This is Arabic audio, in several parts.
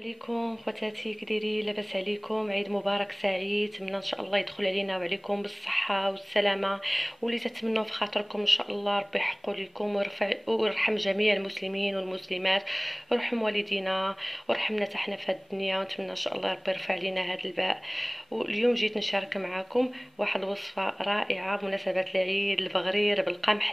عليكم خواتاتي كديري لاباس عليكم عيد مبارك سعيد. نتمنى إن شاء الله يدخل علينا وعليكم بالصحة والسلامة. واللي تتمنوا في خاطركم إن شاء الله ربي يحقق لكم ويرفع ويرحم جميع المسلمين والمسلمات. ويرحم والدينا ويرحمنا حتى حنا في هذه الدنيا. ونتمنى إن شاء الله ربي يرفع علينا هذا الباء. واليوم جيت نشارك معكم واحد الوصفة رائعة بمناسبة العيد البغرير بالقمح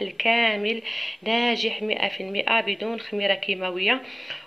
الكامل ناجح مئة في المئة بدون خميرة كيماوية.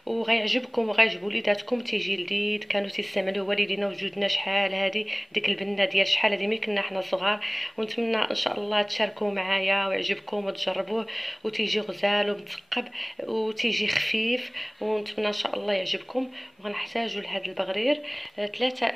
وغيعجبكم وغيعجب وليداتكم تيجي لذيذ كانوا تيستعملوه والدينا وجودنا شحال هادي ديك البنة ديال شحال هادي ملي كنا حنا صغار ونتمنى إن شاء الله تشاركوا معايا ويعجبكم وتجربوه. وتيجي غزال ومثقب وتيجي خفيف. ونتمنى إن شاء الله يعجبكم. وغنحتاجوا لهذا البغرير. ثلاثة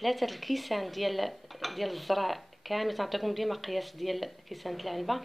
ثلاثة الكيسان ديال ديال الزرع كامل. تنعطيكم ديما قياس ديال كيسان العلبة.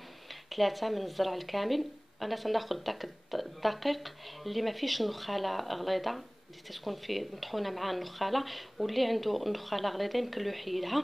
ثلاثة من الزرع الكامل. أنا تناخذ داك الدقيق اللي ما فيش نخالة غليظة اللي تتكون فيه مطحونة مع النخالة واللي عنده النخاله غليظة يمكن له يحيدها.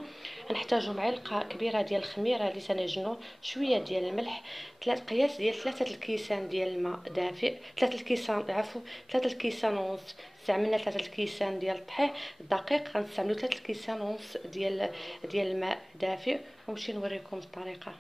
نحتاجو معلقه كبيرة ديال الخميرة اللي تنعجنو شوية ديال الملح ثلاث قياس ديال ثلاثة الكيسان ديال الماء دافئ ثلاثة الكيسان عفوا ثلاثة الكيسان ونص استعملنا ثلاثة الكيسان ديال الطحيح الدقيق غنستعملو ثلاثة الكيسان ونص ديال ديال الماء دافئ ونمشي نوريكم الطريقة.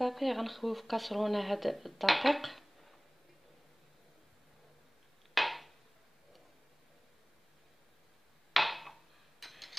صافي غنخويو في كاسرونه هاد الدقيق.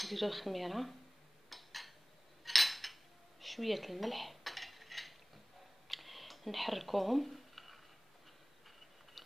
نديرو الخميرة. شوية الملح. نحركوهم.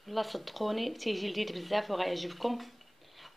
لا صدقوني تيجي لذيذ بزاف وغيعجبكم.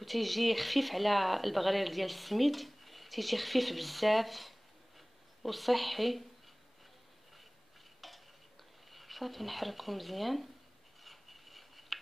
وتيجي خفيف على البغرير ديال السميد. تيجي خفيف بزاف وصحي. صافي نحركو مزيان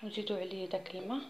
ونزيدو عليه داك الماء.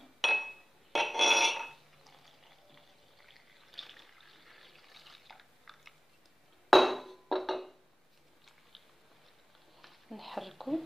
نحركو.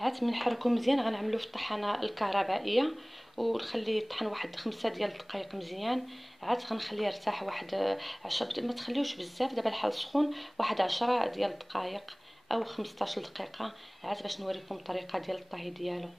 عاد من نحركو مزيان غنعملو في الطحانه الكهربائية. ونخليه يطحن واحد خمسة ديال الدقائق مزيان. عاد غنخليه يرتاح واحد عشرة ما تخليوش بزاف. دابا الحال سخون. واحد عشرة ديال الدقائق أو 15 دقيقة. عاد باش نوريكم الطريقة ديال الطهي ديالو.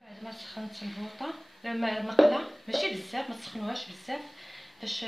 بعد ما سخنت البوطة. المقلة. ماشي بزاف. ما تسخنوهاش بزاف. باش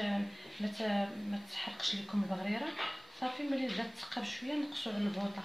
ما تحرقش لكم البغريرة. صافي ملي بدات تثقب شوية نقصو على البوطة.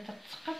هي بدات تثقب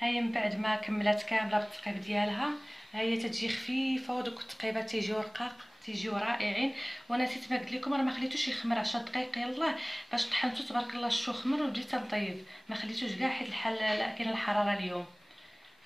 هي من بعد ما كملات كاملة بالتقيب ديالها هي تتجي خفيفة ودوك التقيبات تيجيو رقاق تيجيو رائعين. وأنا نسيت ما قلت لكم راه ما خليتوش يخمر 10 دقائق يلاه. باش طحنتو تبارك الله شو خمر وبديت نطيب. ما خليتوش كاع حيت الحال كاين الحرارة اليوم.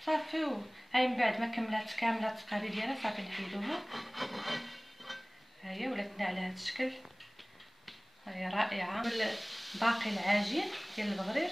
صافي. هاي من بعد ما كملات كاملة التقابي ديالها صافي نحيدوها. هي ولاتنا على هذا الشكل. هي رائعة. باقي العجين ديال البغرير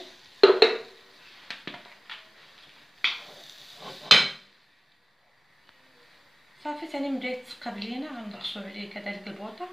صافي ثاني بدا يتثقب لينا غنرقصو عليه كذلك البوطة.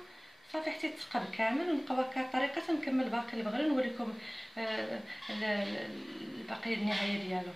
صافي حتى يتثقب كامل. ونبقاو هكا الطريقة تنكمل باقي البغرير نوريكم آه الباقي النهاية ديالو.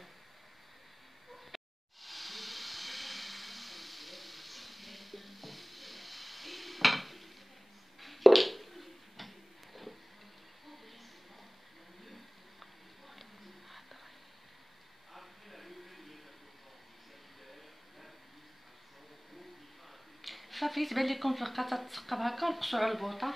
صافي تبان لكم الفرقه تتثقب هكا نقصو على البوطة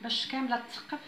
باش كاملة تثقب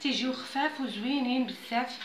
تيجيو خفاف وزوينين بزاف.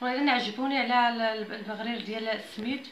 وأنا عجبوني على البغرير ديال السميد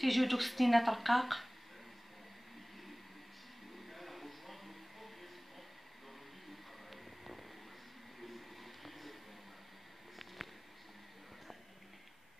تيجيو دوك ستينات رقاق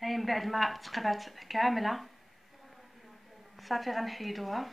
هاي من بعد ما تقبات كاملة. صافي غنحيدوها.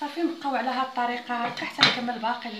صافي نبقاو على هاد الطريقة هكا حتى نكمل باقي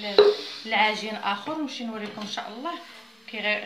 العجين آخر ونمشي نوريكم إن شاء الله كي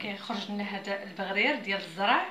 كيخرج لنا هذا البغرير ديال الزرع.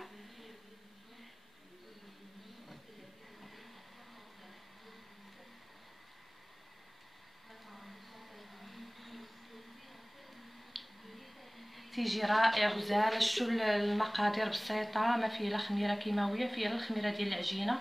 تيجي رائع غزال شو المقادير بسيطة ما فيه لا خميرة كيماوية فيه الخميره ديال العجينة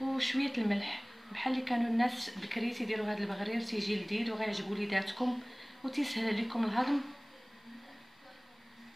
وشوية الملح. بحال اللي كانوا الناس بكري تيديروا هذا البغرير تيجي لذيذ وغيعجب وليداتكم وتيسهل عليكم الهضم.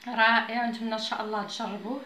رائع نتمنى إن شاء الله تجربوه.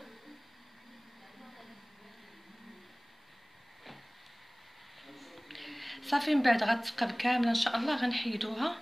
صافي من بعد غتثقب كامله إن شاء الله غنحيدوها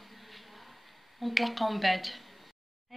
ونطلقوا من بعد.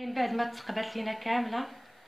من بعد ما تثقبات لينا كاملة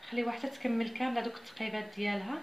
خليوها حتى تكمل كاملة دوك التقيبات ديالها.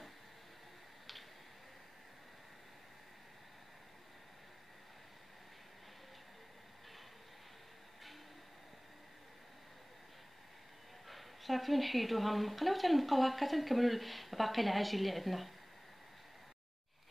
صافي نحيدوها من المقلة وتنبقاو هكا تنكملوا باقي العجين اللي عندنا.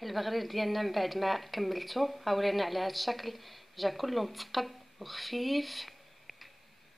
البغرير ديالنا من بعد ما كملته ها ولينا على هذا الشكل جا كله مثقب وخفيف.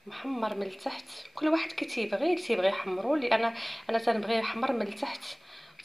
محمر من التحت. كل واحد كتيبغي تيبغي يحمرو لي أنا أنا تنبغي يحمر من التحت.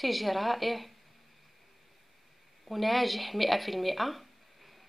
تيجي رائع وناجح مئة في المئة.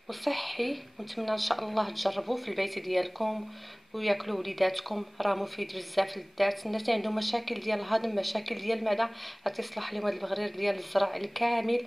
وصحي ونتمنى إن شاء الله تجربوه في البيت ديالكم وياكلوا وليداتكم. راه مفيد بزاف للذات. الناس اللي عندهم مشاكل ديال الهضم مشاكل ديال المعده راه تيصلح لهم هذا البغرير ديال الزرع الكامل.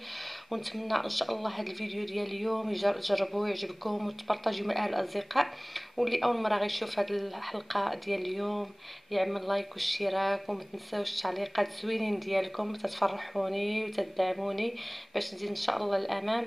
ونتمنى إن شاء الله هذا الفيديو ديال اليوم تجربوه يعجبكم وتبارطاجيو مع الأصدقاء. واللي أول مرة غيشوف هذه الحلقة ديال اليوم يعمل لايك واشتراك وما تنساوش التعليقات زوينين ديالكم. تتفرحوني وتدعموني باش نزيد إن شاء الله الأمام.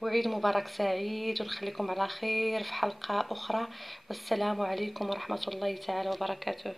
وعيد مبارك سعيد ونخليكم على خير في حلقة أخرى. والسلام عليكم ورحمة الله تعالى وبركاته.